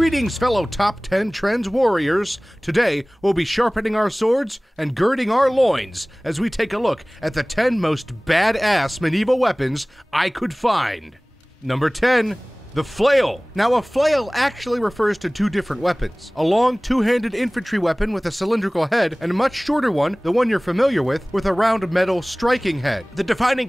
Greetings, fellow top 10 trends warriors. Today, we'll be sharpening our swords and girding our loins as we take a look at the 10 most badass medieval weapons I could find. Number 10, the flail. Now, a flail actually refers to two different weapons a long two handed infantry weapon with a cylindrical head, and a much shorter one, the one you're familiar with, with a round metal striking head. The defining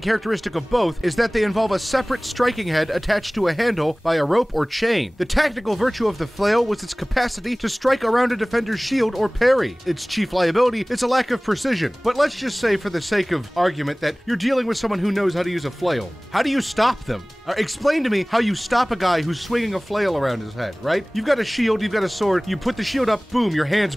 characteristic of both is that they involve a separate striking head attached to a handle by a rope or chain. The tactical virtue of the flail was its capacity to strike around a defender's shield or parry. Its chief liability is a lack of precision. But let's just say, for the sake of argument, that you're dealing with someone who knows how to use a flail. How do you stop them? Uh, explain to me how you stop a guy who's swinging a flail around his head, right? You've got a shield, you've got a sword, you put the shield up, boom, your hand's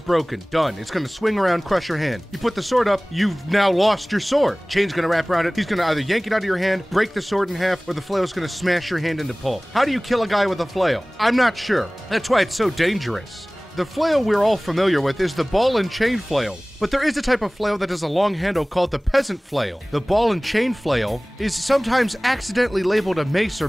broken. Done. It's gonna swing around, crush your hand. You put the sword up, you've now lost your sword. Chain's gonna wrap around it. He's gonna either yank it out of your hand, break the sword in half, or the flail's gonna smash your hand into pulp. How do you kill a guy with a flail? I'm not sure. That's why it's so dangerous. The flail we're all familiar with is the ball and chain flail, but there is a type of flail that has a long handle called the peasant flail. The ball and chain flail is sometimes accidentally labeled a mace or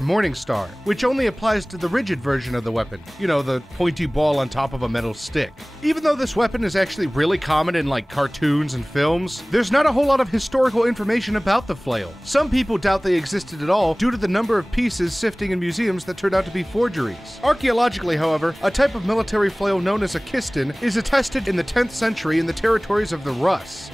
morning star, which only applies to the rigid version of the weapon. You know, the pointy ball on top of a metal stick. Even though this weapon is actually really common in like cartoons and films, there's not a whole lot of historical information about the flail. Some people doubt they existed at all due to the number of pieces sifting in museums that turned out to be forgeries. Archaeologically, however, a type of military flail known as a kisten is attested in the 10th century in the territories of the Rus,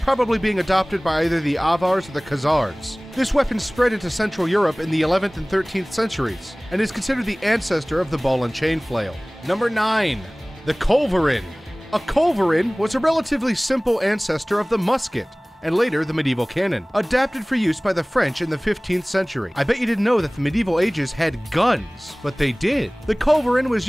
probably being adopted by either the Avars or the Khazars. This weapon spread into Central Europe in the 11th and 13th centuries, and is considered the ancestor of the ball and chain flail. Number 9. The Culverin. A culverin was a relatively simple ancestor of the musket, and later the medieval cannon, adapted for use by the French in the 15th century. I bet you didn't know that the medieval ages had guns, but they did. The culverin was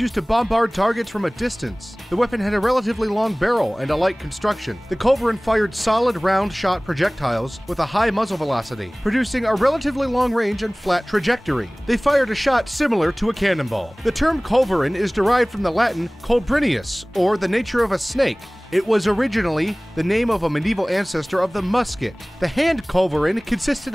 used to bombard targets from a distance. The weapon had a relatively long barrel and a light construction. The culverin fired solid round shot projectiles with a high muzzle velocity, producing a relatively long range and flat trajectory. They fired a shot similar to a cannonball. The term culverin is derived from the Latin colubrinus, or the nature of a snake, it was originally the name of a medieval ancestor of the musket. The hand culverin consisted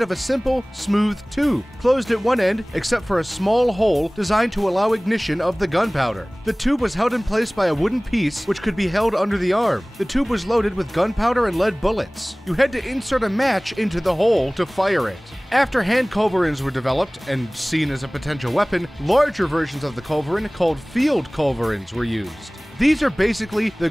of a simple, smooth tube, closed at one end except for a small hole designed to allow ignition of the gunpowder. The tube was held in place by a wooden piece which could be held under the arm. The tube was loaded with gunpowder and lead bullets. You had to insert a match into the hole to fire it. After hand culverins were developed and seen as a potential weapon, larger versions of the culverin called field culverins were used. These are basically the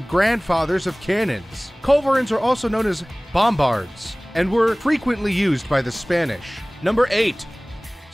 grandfathers of cannons. Culverins are also known as bombards and were frequently used by the Spanish. Number 8.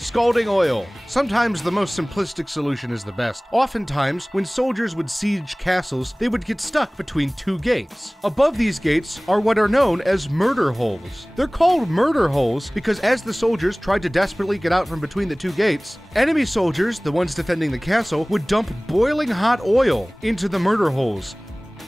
Scalding oil. Sometimes the most simplistic solution is the best. Oftentimes, when soldiers would siege castles, they would get stuck between two gates. Above these gates are what are known as murder holes. They're called murder holes because as the soldiers tried to desperately get out from between the two gates, enemy soldiers, the ones defending the castle, would dump boiling hot oil into the murder holes,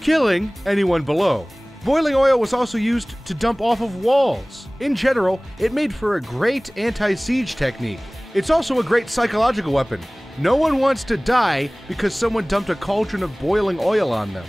killing anyone below. Boiling oil was also used to dump off of walls. In general, it made for a great anti siege technique. It's also a great psychological weapon. No one wants to die because someone dumped a cauldron of boiling oil on them.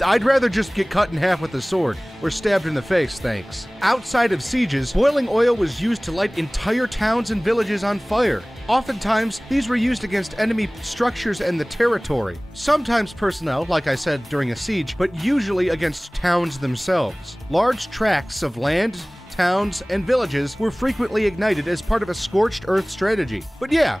I'd rather just get cut in half with a sword, or stabbed in the face, thanks. Outside of sieges, boiling oil was used to light entire towns and villages on fire. Oftentimes, these were used against enemy structures and the territory. Sometimes personnel, like I said, during a siege, but usually against towns themselves. Large tracts of land, towns, and villages were frequently ignited as part of a scorched earth strategy. But yeah,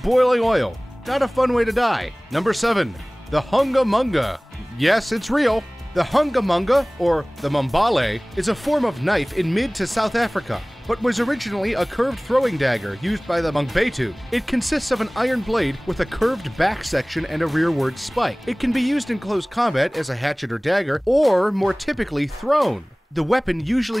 boiling oil. Not a fun way to die. Number 7. The Hunga Munga. Yes, it's real. The Hungamunga, or the Mambele, is a form of knife in mid to South Africa, but was originally a curved throwing dagger used by the Mangbetu. It consists of an iron blade with a curved back section and a rearward spike. It can be used in close combat as a hatchet or dagger, or more typically thrown. The weapon usually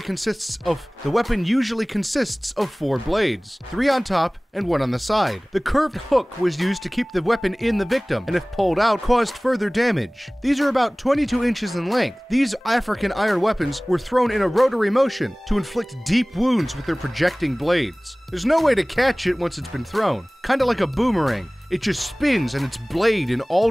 consists of the weapon usually consists of four blades, three on top and one on the side. The curved hook was used to keep the weapon in the victim, and if pulled out, caused further damage. These are about 22 inches in length. These African iron weapons were thrown in a rotary motion to inflict deep wounds with their projecting blades. There's no way to catch it once it's been thrown, kinda like a boomerang. It just spins and its blade in all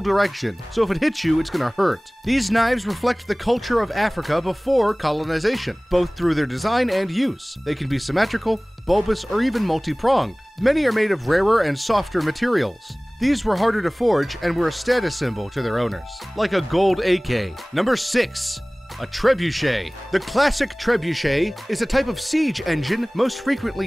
direction, so if it hits you, it's gonna hurt. These knives reflect the culture of Africa before colonization, both through their design and use. They can be symmetrical, bulbous, or even multi-pronged. Many are made of rarer and softer materials. These were harder to forge and were a status symbol to their owners, like a gold AK. Number 6 a trebuchet. The classic trebuchet is a type of siege engine most frequently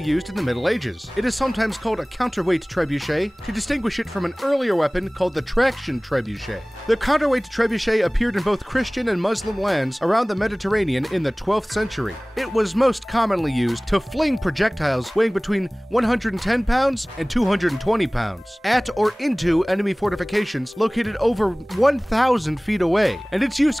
used in the Middle Ages. It is sometimes called a counterweight trebuchet to distinguish it from an earlier weapon called the traction trebuchet. The counterweight trebuchet appeared in both Christian and Muslim lands around the Mediterranean in the 12th century. It was most commonly used to fling projectiles weighing between 110 pounds and 220 pounds at or into enemy fortifications located over 1,000 feet away, and its use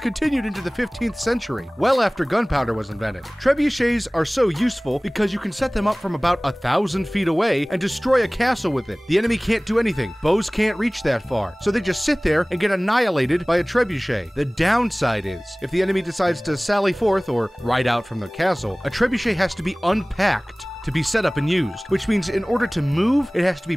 continued into the 15th century, well after gunpowder was invented. Trebuchets are so useful because you can set them up from about a thousand feet away and destroy a castle with it. The enemy can't do anything. Bows can't reach that far. So they just sit there and get annihilated by a trebuchet. The downside is, if the enemy decides to sally forth or ride out from the castle, a trebuchet has to be unpacked to be set up and used, which means in order to move, it has to be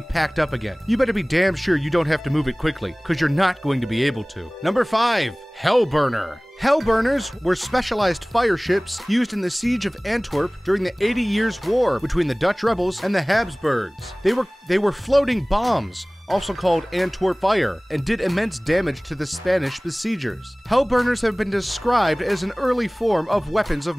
packed up again. You better be damn sure you don't have to move it quickly, because you're not going to be able to. Number 5. Hellburner. Hellburners were specialized fire ships used in the siege of Antwerp during the 80 Years' War between the Dutch rebels and the Habsburgs. They were they were floating bombs also called Antwerp Fire, and did immense damage to the Spanish besiegers. Hellburners have been described as an early form of weapons of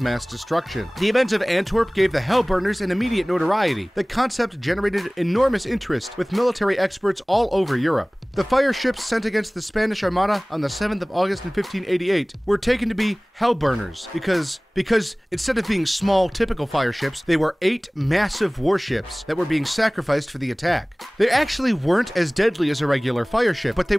mass destruction. The events of Antwerp gave the Hellburners an immediate notoriety. The concept generated enormous interest with military experts all over Europe. The fire ships sent against the Spanish Armada on the 7th of August in 1588 were taken to be Hellburners because because instead of being small typical fire ships, they were eight massive warships that were being sacrificed for the attack. They actually weren't as deadly as a regular fire ship, but they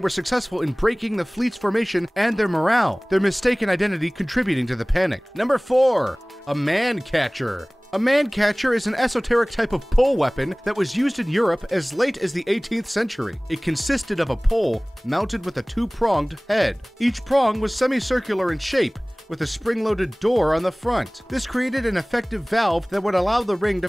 were successful in breaking the fleet's formation and their morale, their mistaken identity contributing to the panic. Number 4. A man catcher. A man catcher is an esoteric type of pole weapon that was used in Europe as late as the 18th century. It consisted of a pole mounted with a two pronged head. Each prong was semicircular in shape with a spring-loaded door on the front. This created an effective valve that would allow the ring to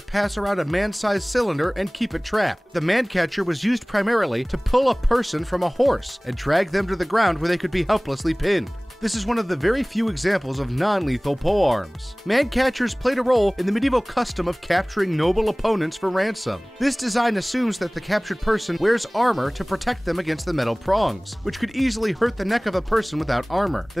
pass around a man-sized cylinder and keep it trapped. The man catcher was used primarily to pull a person from a horse and drag them to the ground where they could be helplessly pinned. This is one of the very few examples of non-lethal polearms. Man-catchers played a role in the medieval custom of capturing noble opponents for ransom. This design assumes that the captured person wears armor to protect them against the metal prongs, which could easily hurt the neck of a person without armor. The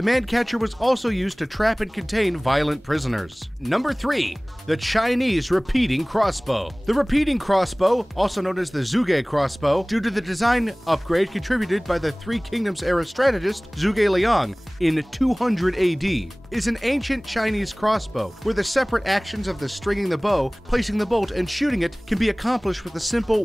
man-catcher was also used to trap and contain violent prisoners. Number 3. The Chinese Repeating Crossbow. The repeating crossbow, also known as the Zhuge crossbow, due to the design upgrade contributed by the Three Kingdoms era strategist Zhuge Liang in 200 AD, is an ancient Chinese crossbow, where the separate actions of the stringing the bow, placing the bolt, and shooting it can be accomplished with a simple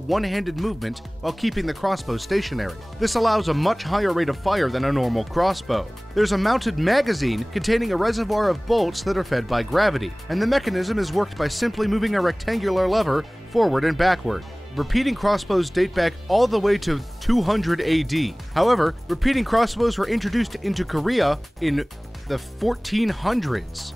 one-handed movement while keeping the crossbow stationary. This allows a much higher rate of fire than a normal crossbow. There's a mounted magazine containing a reservoir of bolts that are fed by gravity, and the mechanism is worked by simply moving a rectangular lever forward and backward. Repeating crossbows date back all the way to 200 AD. However, repeating crossbows were introduced into Korea in the 1400s,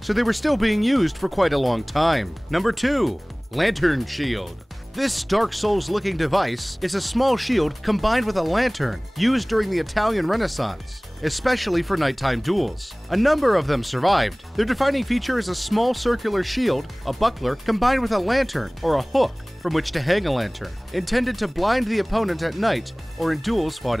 so they were still being used for quite a long time. Number 2. Lantern Shield. This Dark Souls looking device is a small shield combined with a lantern used during the Italian Renaissance, especially for nighttime duels. A number of them survived. Their defining feature is a small circular shield, a buckler, combined with a lantern or a hook from which to hang a lantern, intended to blind the opponent at night or in duels fought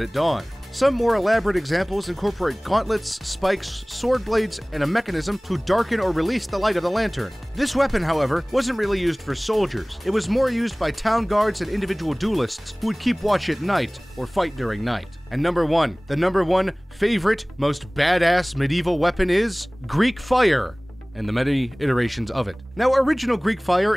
at dawn. Some more elaborate examples incorporate gauntlets, spikes, sword blades, and a mechanism to darken or release the light of the lantern. This weapon, however, wasn't really used for soldiers. It was more used by town guards and individual duelists who would keep watch at night or fight during night. And number one, the number one favorite, most badass medieval weapon is Greek fire and the many iterations of it. Now, original Greek fire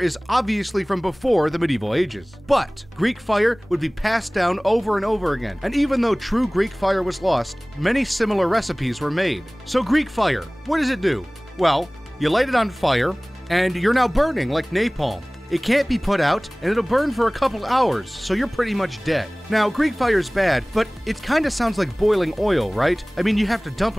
is obviously from before the medieval ages, but Greek fire would be passed down over and over again, and even though true Greek fire was lost, many similar recipes were made. So, Greek fire, what does it do? Well, you light it on fire, and you're now burning like napalm. It can't be put out, and it'll burn for a couple hours, so you're pretty much dead. Now, Greek fire's bad, but it kinda sounds like boiling oil, right? I mean, you have to dump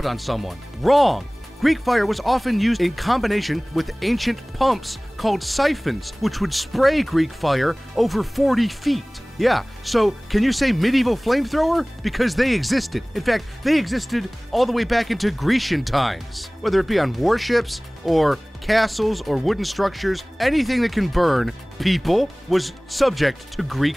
it on someone. Wrong! Greek fire was often used in combination with ancient pumps called siphons, which would spray Greek fire over 40 feet. Yeah, so can you say medieval flamethrower? Because they existed. In fact, they existed all the way back into Grecian times. Whether it be on warships or castles or wooden structures, anything that can burn people was subject to Greek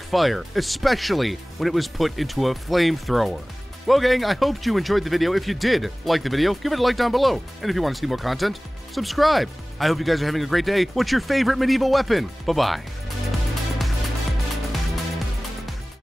fire, especially when it was put into a flamethrower. Well, gang, I hoped you enjoyed the video. If you did like the video, give it a like down below. And if you want to see more content, subscribe. I hope you guys are having a great day. What's your favorite medieval weapon? Bye bye.